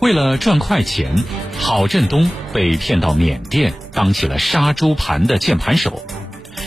为了赚快钱，郝振东被骗到缅甸当起了杀猪盘的键盘手，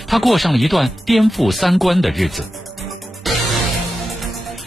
他过上了一段颠覆三观的日子。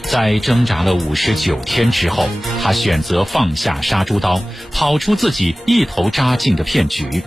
在挣扎了五十九天之后，他选择放下杀猪刀，跑出自己一头扎进的骗局。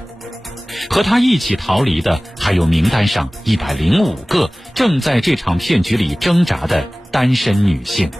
和他一起逃离的还有名单上一百零五个正在这场骗局里挣扎的单身女性。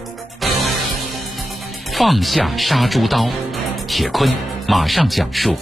放下杀猪刀，铁坤马上讲述。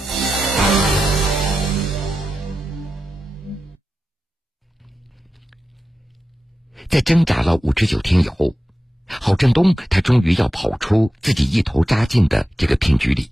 在挣扎了五十九天以后。郝振东，他终于要跑出自己一头扎进的这个骗局里。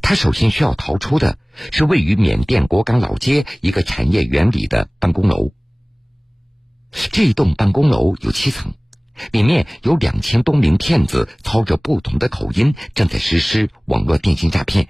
他首先需要逃出的是位于缅甸果敢老街一个产业园里的办公楼。这栋办公楼有七层，里面有两千多名骗子操着不同的口音，正在实施网络电信诈骗。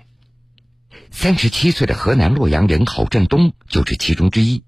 三十七岁的河南洛阳人郝振东就是其中之一。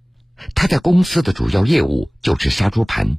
他在公司的主要业务就是杀猪盘。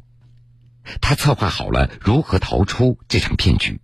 他策划好了如何逃出这场骗局。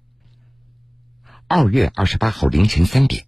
二月二十八号凌晨三点，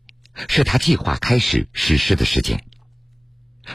是他计划开始实施的时间。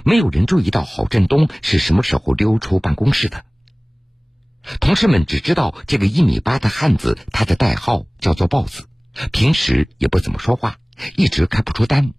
没有人注意到郝振东是什么时候溜出办公室的。同事们只知道这个一米八的汉子，他的代号叫做“豹子”，平时也不怎么说话，一直开不出单。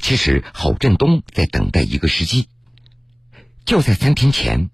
其实郝振东在等待一个时机。就在三天前。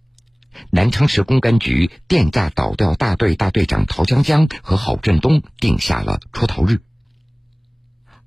南昌市公安局电诈倒掉大队大队长陶江江和郝振东定下了出逃日。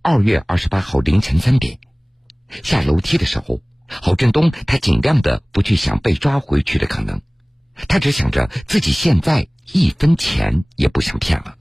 二月二十八号凌晨三点，下楼梯的时候，郝振东他尽量的不去想被抓回去的可能，他只想着自己现在一分钱也不想骗了。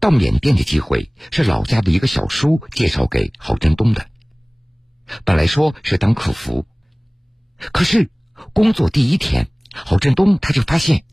到缅甸的机会是老家的一个小叔介绍给郝振东的。本来说是当客服，可是工作第一天，郝振东他就发现，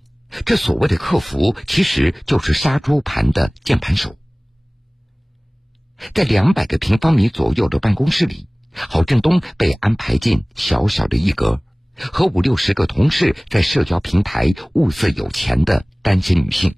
这所谓的客服其实就是杀猪盘的键盘手。在两百个平方米左右的办公室里，郝振东被安排进小小的一格，和五六十个同事在社交平台物色有钱的单身女性，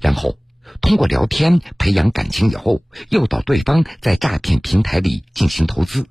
然后通过聊天培养感情以后，诱导对方在诈骗平台里进行投资。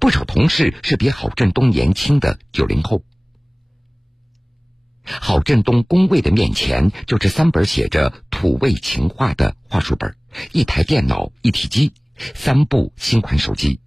不少同事是比郝振东年轻的九零后。郝振东工位的面前就是三本写着土味情话的话术本，一台电脑一体机，三部新款手机。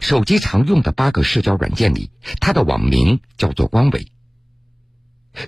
手机常用的八个社交软件里，他的网名叫做关伟。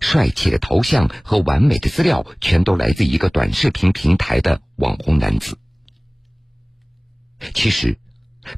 帅气的头像和完美的资料，全都来自一个短视频平台的网红男子。其实。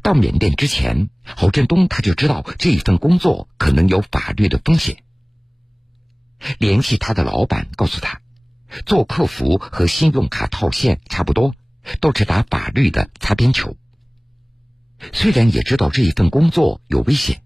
到缅甸之前，侯振东他就知道这一份工作可能有法律的风险。联系他的老板，告诉他，做客服和信用卡套现差不多，都是打法律的擦边球。虽然也知道这一份工作有危险，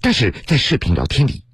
但是在视频聊天里，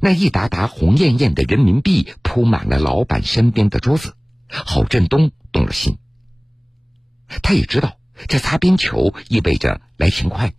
那一沓沓红艳艳的人民币铺满了老板身边的桌子，郝振东动了心。他也知道。这擦边球意味着来钱快。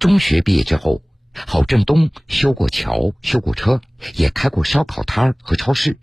中学毕业之后，郝振东修过桥、修过车，也开过烧烤摊和超市。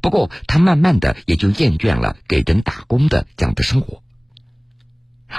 不过，他慢慢的也就厌倦了给人打工的这样的生活。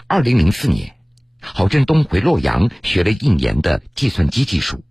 二零零四年，郝振东回洛阳学了一年的计算机技术。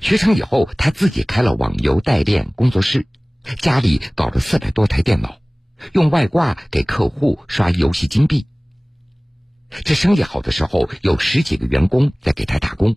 学成以后，他自己开了网游代练工作室，家里搞了四百多台电脑。用外挂给客户刷游戏金币。这生意好的时候，有十几个员工在给他打工。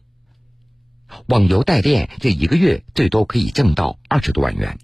网游代练这一个月最多可以挣到二十多万元，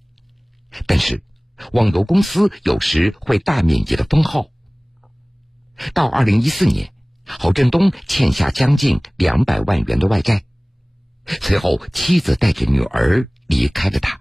但是网游公司有时会大面积的封号。到二零一四年，郝振东欠下将近两百万元的外债，随后妻子带着女儿离开了他。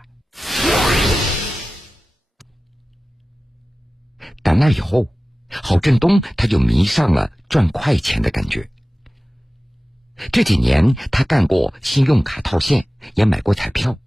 打那以后，郝振东他就迷上了赚快钱的感觉。这几年，他干过信用卡套现，也买过彩票。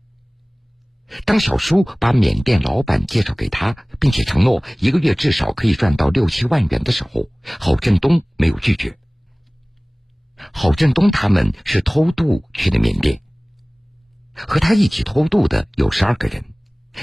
当小叔把缅甸老板介绍给他，并且承诺一个月至少可以赚到六七万元的时候，郝振东没有拒绝。郝振东他们是偷渡去的缅甸，和他一起偷渡的有十二个人，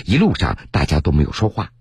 一路上大家都没有说话。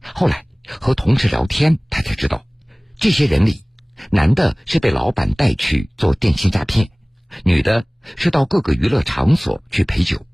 后来和同事聊天，他才知道，这些人里，男的是被老板带去做电信诈骗，女的是到各个娱乐场所去陪酒。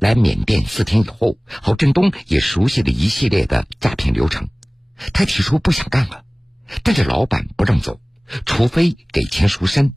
来缅甸四天以后，郝振东也熟悉了一系列的诈骗流程，他提出不想干了。但是老板不让走，除非给钱赎身。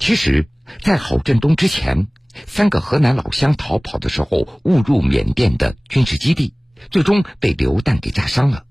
其实，在郝振东之前，三个河南老乡逃跑的时候误入缅甸的军事基地，最终被流弹给炸伤了。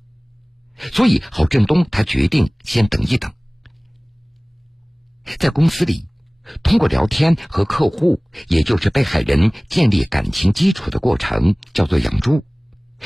所以郝振东他决定先等一等。在公司里，通过聊天和客户，也就是被害人建立感情基础的过程，叫做养猪，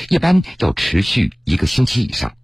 一般要持续一个星期以上。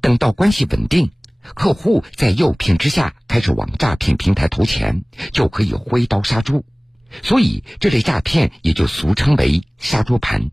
等到关系稳定，客户在诱骗之下开始往诈骗平台投钱，就可以挥刀杀猪。所以这类诈骗也就俗称为“杀猪盘”。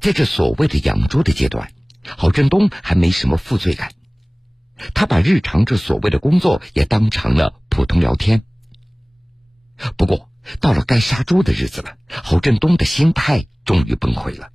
在这所谓的养猪的阶段，郝振东还没什么负罪感，他把日常这所谓的工作也当成了普通聊天。不过到了该杀猪的日子了，侯振东的心态终于崩溃了。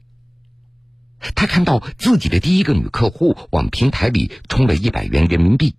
他看到自己的第一个女客户往平台里充了一百元人民币。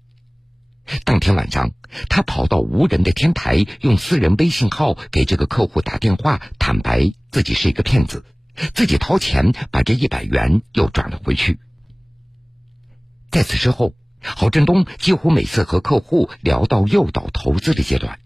当天晚上，他跑到无人的天台，用私人微信号给这个客户打电话，坦白自己是一个骗子，自己掏钱把这一百元又转了回去。在此之后，郝振东几乎每次和客户聊到诱导投资的阶段，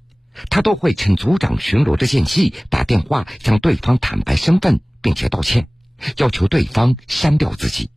他都会趁组长巡逻的间隙打电话向对方坦白身份，并且道歉。要求对方删掉自己，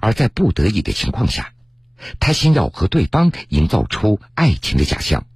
而在不得已的情况下，他先要和对方营造出爱情的假象，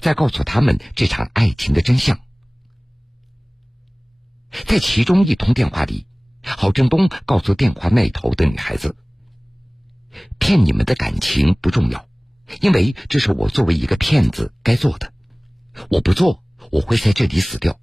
再告诉他们这场爱情的真相。在其中一通电话里，郝振东告诉电话那头的女孩子：“骗你们的感情不重要，因为这是我作为一个骗子该做的。我不做，我会在这里死掉。”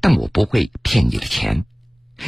但我不会骗你的钱，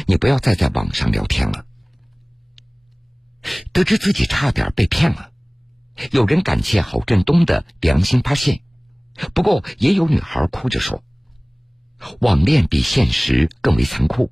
你不要再在网上聊天了。得知自己差点被骗了，有人感谢郝振东的良心发现，不过也有女孩哭着说：“网恋比现实更为残酷，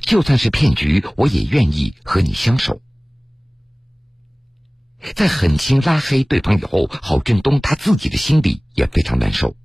就算是骗局，我也愿意和你相守。”在狠心拉黑对方以后，郝振东他自己的心里也非常难受，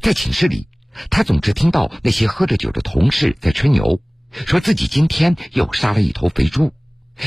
在寝室里。他总是听到那些喝着酒的同事在吹牛，说自己今天又杀了一头肥猪，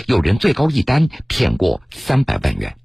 有人最高一单骗过三百万元，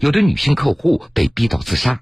有的女性客户被逼到自杀，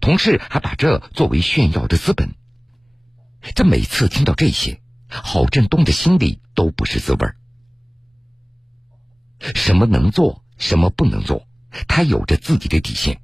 同事还把这作为炫耀的资本。这每次听到这些，郝振东的心里都不是滋味儿。什么能做，什么不能做，他有着自己的底线。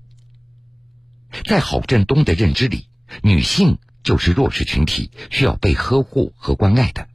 在郝振东的认知里，女性。就是弱势群体需要被呵护和关爱的。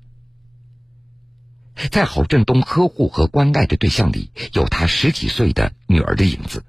在郝振东呵护和关爱的对象里，有他十几岁的女儿的影子。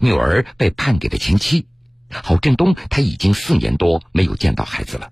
女儿被判给了前妻，郝振东他已经四年多没有见到孩子了，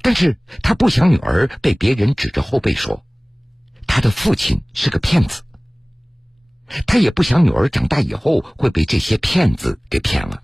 但是他不想女儿被别人指着后背说，他的父亲是个骗子。他也不想女儿长大以后会被这些骗子给骗了。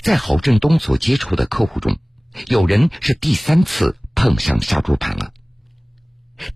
在郝振东所接触的客户中，有人是第三次碰上杀猪盘了。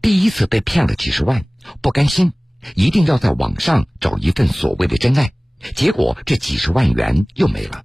第一次被骗了几十万，不甘心，一定要在网上找一份所谓的真爱，结果这几十万元又没了。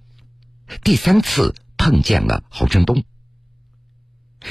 第三次碰见了郝振东，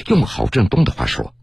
用郝振东的话说，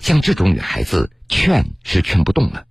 像这种女孩子劝是劝不动了，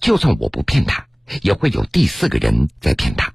就算我不骗她，也会有第四个人在骗她。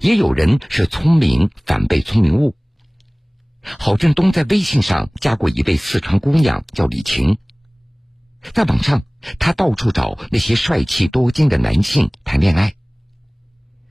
也有人是聪明反被聪明误。郝振东在微信上加过一位四川姑娘，叫李晴。在网上，他到处找那些帅气多金的男性谈恋爱。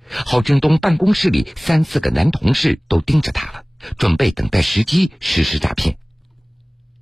郝振东办公室里三四个男同事都盯着他了，准备等待时机实施诈骗。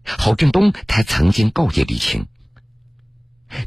郝振东他曾经告诫李晴：“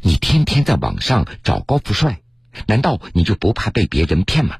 你天天在网上找高富帅，难道你就不怕被别人骗吗？”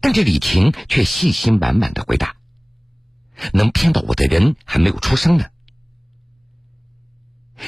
但是李晴却信心满满的回答：“能骗到我的人还没有出生呢。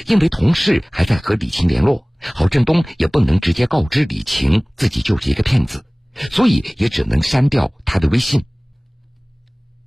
因为同事还在和李晴联络，郝振东也不能直接告知李晴自己就是一个骗子，所以也只能删掉他的微信。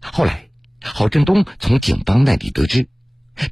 后来，郝振东从警方那里得知，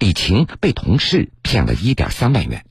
李晴被同事骗了一点三万元。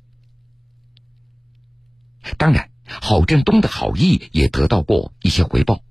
当然，郝振东的好意也得到过一些回报，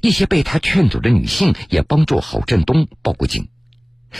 一些被他劝走的女性也帮助郝振东报过警。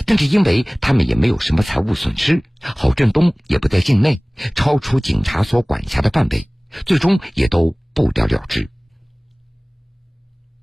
但是因为他们也没有什么财务损失，郝振东也不在境内，超出警察所管辖的范围，最终也都不了了之。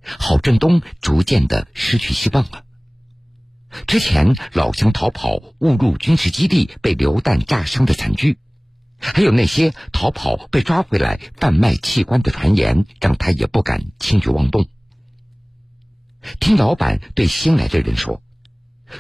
郝振东逐渐的失去希望了。之前老乡逃跑误入军事基地被流弹炸伤的惨剧，还有那些逃跑被抓回来贩卖器官的传言，让他也不敢轻举妄动。听老板对新来的人说。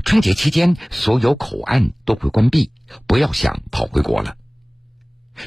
春节期间，所有口岸都会关闭，不要想跑回国了。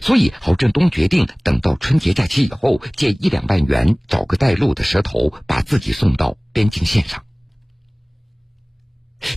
所以，郝振东决定等到春节假期以后，借一两万元找个带路的蛇头，把自己送到边境线上。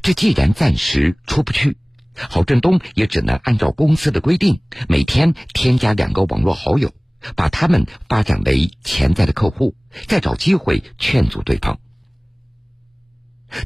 这既然暂时出不去，郝振东也只能按照公司的规定，每天添加两个网络好友，把他们发展为潜在的客户，再找机会劝阻对方。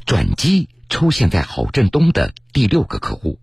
转机。出现在郝振东的第六个客户，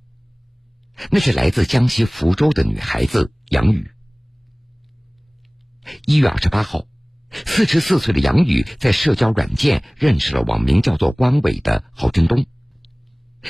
那是来自江西福州的女孩子杨雨。一月二十八号，四十四岁的杨雨在社交软件认识了网名叫做关伟的郝振东。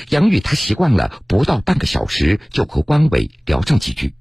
杨雨他习惯了不到半个小时就和关伟聊上几句，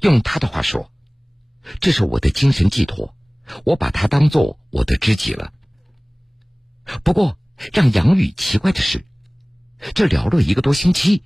用他的话说：“这是我的精神寄托，我把他当做我的知己了。”不过。让杨宇奇怪的是，这聊了一个多星期，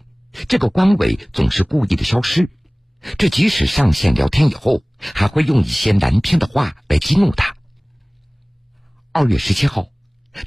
这个关伟总是故意的消失。这即使上线聊天以后，还会用一些难听的话来激怒他。二月十七号，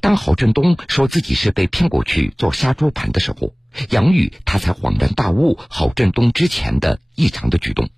当郝振东说自己是被骗过去做杀猪盘的时候，杨宇他才恍然大悟郝振东之前的异常的举动。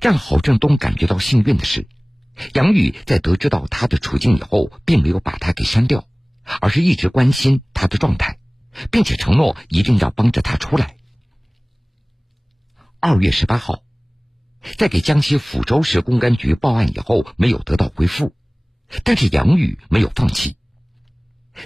让郝振东感觉到幸运的是。杨宇在得知到他的处境以后，并没有把他给删掉，而是一直关心他的状态，并且承诺一定要帮着他出来。二月十八号，在给江西抚州市公安局报案以后，没有得到回复，但是杨宇没有放弃，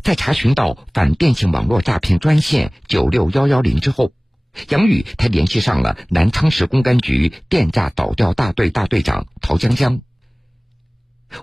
在查询到反电信网络诈骗专线九六幺幺零之后，杨宇他联系上了南昌市公安局电诈倒掉大队大队长陶江江。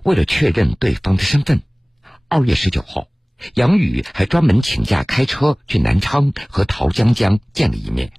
为了确认对方的身份，二月十九号，杨宇还专门请假开车去南昌和陶江江见了一面。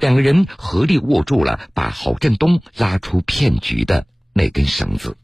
两个人合力握住了把郝振东拉出骗局的那根绳子。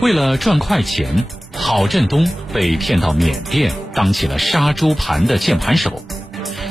为了赚快钱，郝振东被骗到缅甸，当起了杀猪盘的键盘手。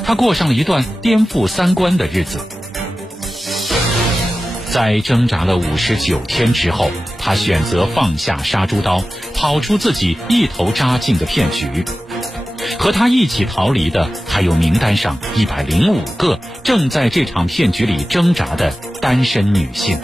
他过上了一段颠覆三观的日子。在挣扎了五十九天之后，他选择放下杀猪刀，跑出自己一头扎进的骗局。和他一起逃离的还有名单上一百零五个正在这场骗局里挣扎的单身女性。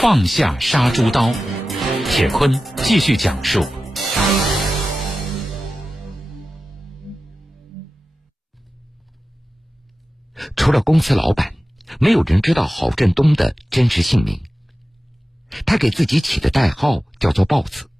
放下杀猪刀，铁坤继续讲述。除了公司老板。没有人知道郝振东的真实姓名。他给自己起的代号叫做“豹子”。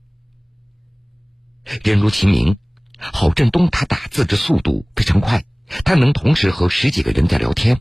人如其名，郝振东他打字的速度非常快，他能同时和十几个人在聊天。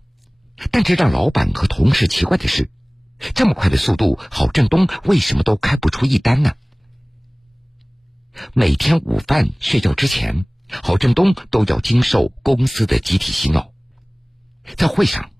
但是让老板和同事奇怪的是，这么快的速度，郝振东为什么都开不出一单呢？每天午饭睡觉之前，郝振东都要经受公司的集体洗脑，在会上。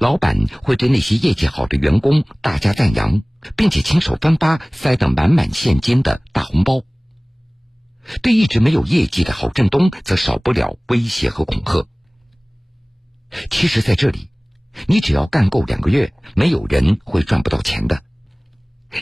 老板会对那些业绩好的员工大加赞扬，并且亲手分发塞得满满现金的大红包。对一直没有业绩的郝振东，则少不了威胁和恐吓。其实，在这里，你只要干够两个月，没有人会赚不到钱的。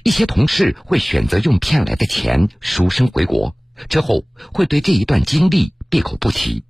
一些同事会选择用骗来的钱赎身回国，之后会对这一段经历闭口不提。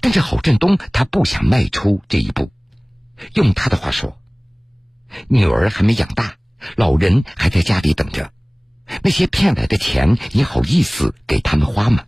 但是郝振东他不想迈出这一步。用他的话说：“女儿还没养大，老人还在家里等着，那些骗来的钱，你好意思给他们花吗？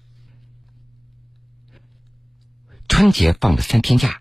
春节放了三天假，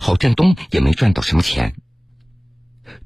郝振东也没赚到什么钱。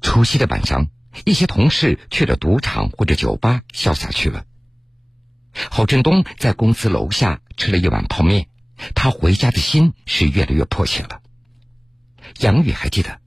除夕的晚上，一些同事去了赌场或者酒吧潇洒去了。郝振东在公司楼下吃了一碗泡面，他回家的心是越来越迫切了。杨宇还记得，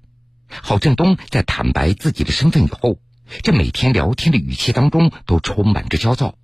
郝振东在坦白自己的身份以后，这每天聊天的语气当中都充满着焦躁，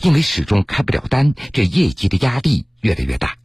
因为始终开不了单，这业绩的压力越来越大。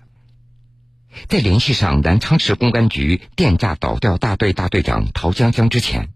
在联系上南昌市公安局电诈倒掉大队大队长陶江江之前，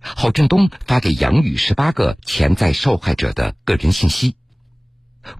郝振东发给杨宇十八个潜在受害者的个人信息。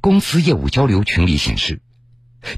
公司业务交流群里显示，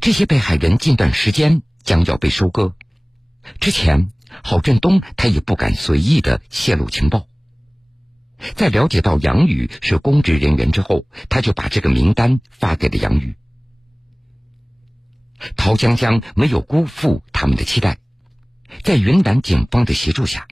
这些被害人近段时间将要被收割。之前，郝振东他也不敢随意的泄露情报。在了解到杨宇是公职人员之后，他就把这个名单发给了杨宇。陶江江没有辜负他们的期待，在云南警方的协助下，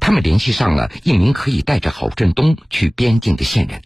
他们联系上了一名可以带着郝振东去边境的线人，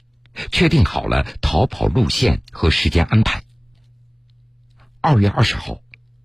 确定好了逃跑路线和时间安排。二月二十号，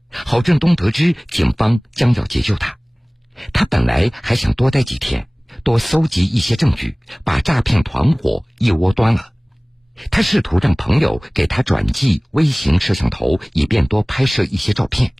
郝振东得知警方将要解救他，他本来还想多待几天，多搜集一些证据，把诈骗团伙一窝端了。他试图让朋友给他转寄微型摄像头，以便多拍摄一些照片。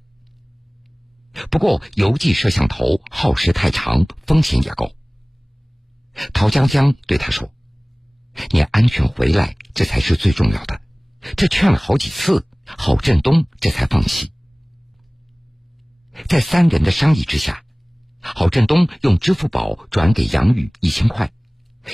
不过邮寄摄像头耗时太长，风险也高。陶江江对他说：“你安全回来，这才是最重要的。”这劝了好几次，郝振东这才放弃。在三人的商议之下，郝振东用支付宝转给杨宇一千块。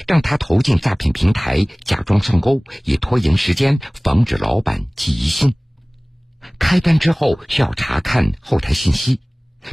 让他投进诈骗平台，假装上钩，以拖延时间，防止老板起疑心。开单之后需要查看后台信息，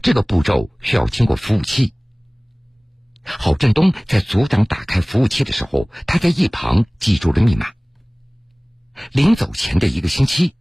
这个步骤需要经过服务器。郝振东在组长打开服务器的时候，他在一旁记住了密码。临走前的一个星期，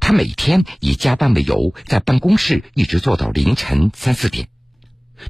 他每天以加班为由，在办公室一直做到凌晨三四点，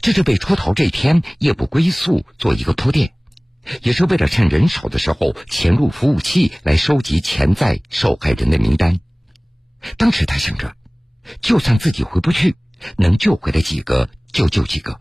这是为出逃这天夜不归宿做一个铺垫。也是为了趁人少的时候潜入服务器来收集潜在受害人的名单。当时他想着，就算自己回不去，能救回来几个就救几个。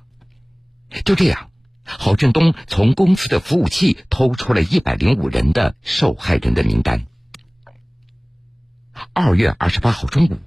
就这样，郝振东从公司的服务器偷出了一百零五人的受害人的名单。二月二十八号中午，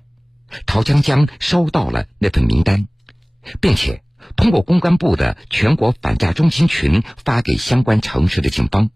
陶江江收到了那份名单，并且。通过公安部的全国反诈中心群发给相关城市的警方，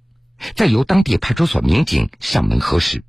再由当地派出所民警上门核实。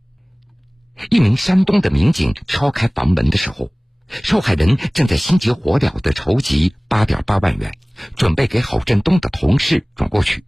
一名山东的民警敲开房门的时候，受害人正在心急火燎的筹集八点八万元，准备给郝振东的同事转过去。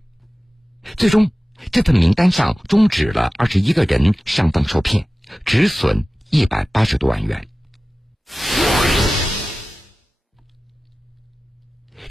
最终，这份名单上终止了二十一个人上当受骗，止损一百八十多万元。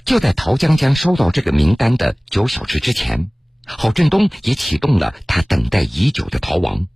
就在陶江江收到这个名单的九小时之前，郝振东也启动了他等待已久的逃亡。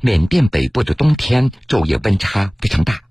缅甸北部的冬天昼夜温差非常大，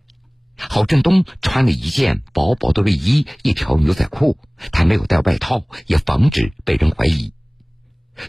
郝振东穿了一件薄薄的卫衣，一条牛仔裤，他没有带外套，也防止被人怀疑。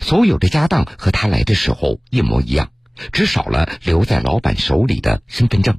所有的家当和他来的时候一模一样，只少了留在老板手里的身份证。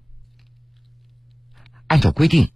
按照规定。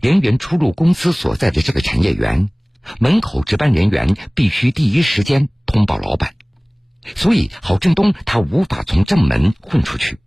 人员出入公司所在的这个产业园，门口值班人员必须第一时间通报老板，所以郝振东他无法从正门混出去。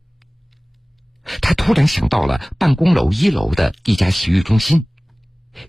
他突然想到了办公楼一楼的一家洗浴中心，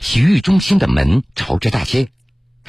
洗浴中心的门朝着大街，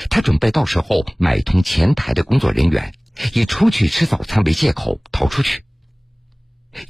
他准备到时候买通前台的工作人员，以出去吃早餐为借口逃出去。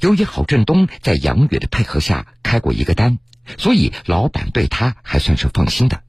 由于郝振东在杨宇的配合下开过一个单。所以，老板对他还算是放心的。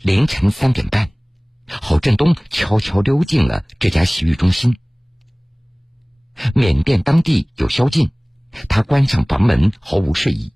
凌晨三点半，郝振东悄悄溜进了这家洗浴中心。缅甸当地有宵禁，他关上房门，毫无睡意，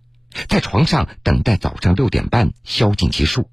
在床上等待早上六点半宵禁结束。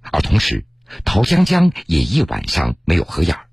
而同时，陶江江也一晚上没有合眼儿，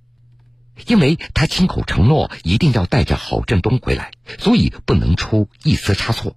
因为他亲口承诺一定要带着郝振东回来，所以不能出一丝差错。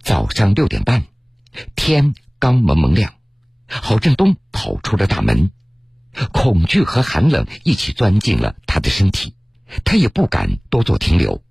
早上六点半，天刚蒙蒙亮，郝振东跑出了大门，恐惧和寒冷一起钻进了他的身体，他也不敢多做停留，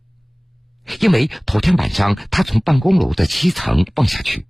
因为头天晚上他从办公楼的七层望下去，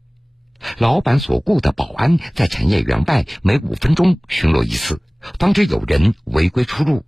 老板所雇的保安在产业园外每五分钟巡逻一次，防止有人违规出入。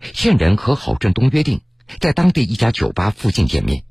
线人和郝振东约定在当地一家酒吧附近见面。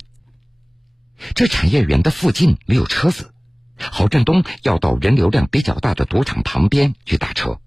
这产业园的附近没有车子，郝振东要到人流量比较大的赌场旁边去打车。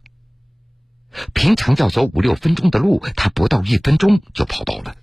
平常要走五六分钟的路，他不到一分钟就跑到了。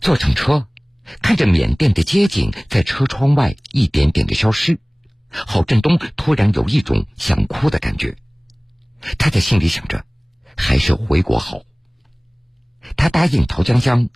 坐上车，看着缅甸的街景在车窗外一点点的消失，郝振东突然有一种想哭的感觉。他在心里想着，还是回国好。他答应陶江江，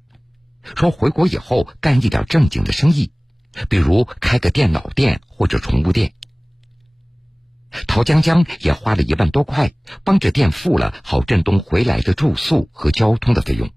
说回国以后干一点正经的生意，比如开个电脑店或者宠物店。陶江江也花了一万多块，帮着垫付了郝振东回来的住宿和交通的费用。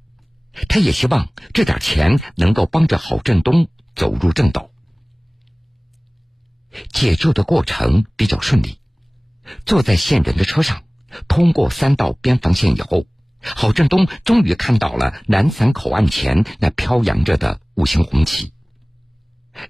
他也希望这点钱能够帮着郝振东走入正道。解救的过程比较顺利，坐在线人的车上，通过三道边防线以后。郝振东终于看到了南伞口岸前那飘扬着的五星红旗。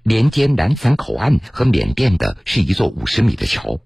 连接南伞口岸和缅甸的是一座五十米的桥。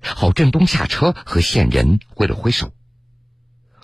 郝振东下车和线人挥了挥手。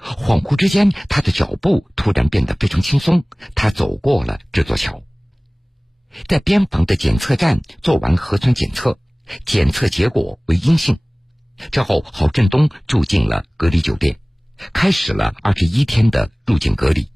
恍惚之间，他的脚步突然变得非常轻松。他走过了这座桥，在边防的检测站做完核酸检测，检测结果为阴性。之后，郝振东住进了隔离酒店。开始了二十一天的入境隔离，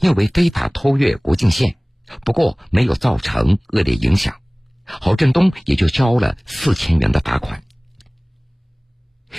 因为非法偷越国境线，不过没有造成恶劣影响，郝振东也就交了四千元的罚款。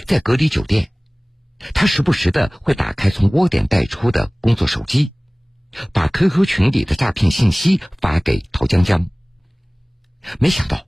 在隔离酒店，他时不时的会打开从窝点带出的工作手机，把 QQ 群里的诈骗信息发给陶江江。没想到，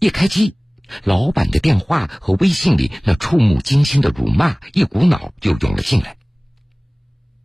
一开机。老板的电话和微信里那触目惊心的辱骂，一股脑就涌了进来。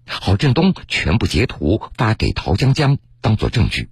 郝振东全部截图发给陶江江当做证据。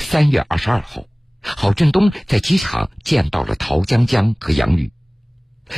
三月二十二号，郝振东在机场见到了陶江江和杨宇，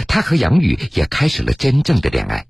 他和杨宇也开始了真正的恋爱。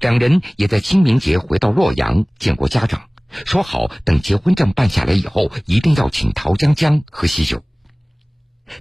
两人也在清明节回到洛阳见过家长。说好，等结婚证办下来以后，一定要请陶江江喝喜酒。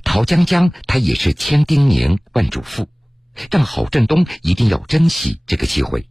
陶江江他也是千叮咛万嘱咐，让郝振东一定要珍惜这个机会。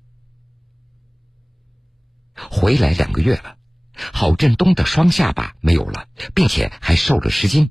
回来两个月了，郝振东的双下巴没有了，并且还瘦了十斤。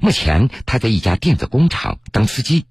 目前他在一家电子工厂当司机，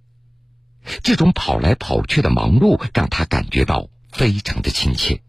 这种跑来跑去的忙碌让他感觉到非常的亲切。